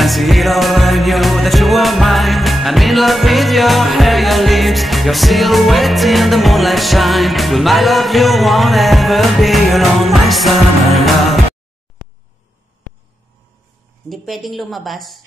When I see it all, I knew that you were mine. I'm in love with your hair, your lips, your silhouette in the moonlight shine. With my love, you won't ever be alone, my summer love. Hindi pwedeng lumabas.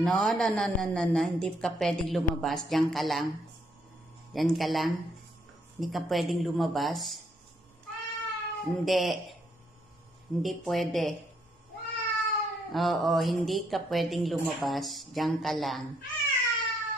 No, no, no, no, no, no. Hindi ka pwedeng lumabas. Diyan ka lang. Diyan ka lang. Hindi ka pwedeng lumabas. Hindi. Hindi pwede. Oo, hindi ka pwedeng lumabas. Diyan ka lang.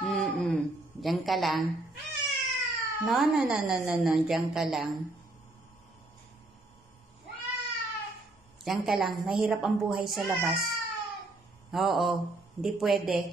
Mm-mm. Diyan ka lang. No, no, no, no, no, no. Diyan ka lang. Diyan ka lang. Mahirap ang buhay sa labas. Oo. Hindi pwede.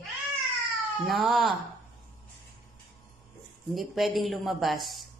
No. Hindi pwedeng lumabas.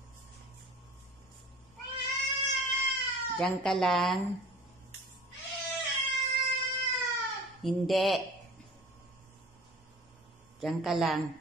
Diyan ka lang. Hindi. Diyan ka lang.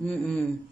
Mm-mm.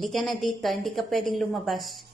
Lika na dito. Hindi ka pwedeng lumabas.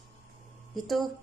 Dito.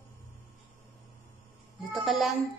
Dito ka lang.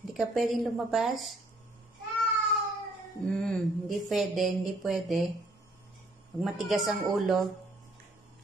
Hindi ka pwedeng lumabas. Hmm, hindi pwede, hindi pwede. Pag matigas ang ulo.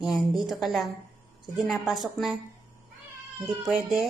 Yan, dito ka lang. Sige na, na. Hindi pwede.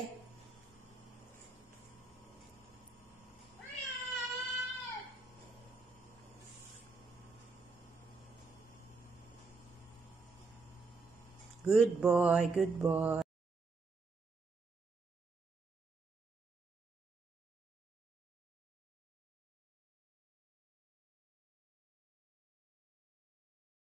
Good boy, good boy.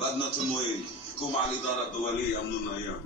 بدنا تمويل حكومة على الإدارة الدولية أمنونا إياه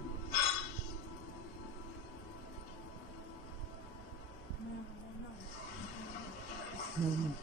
Thank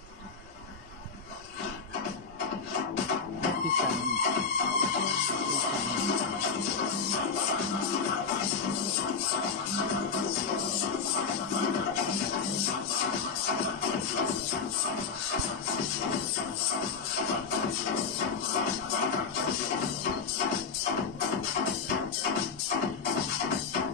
you.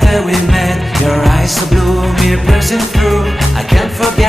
that we met. Your eyes so blue, me piercing through. I can't forget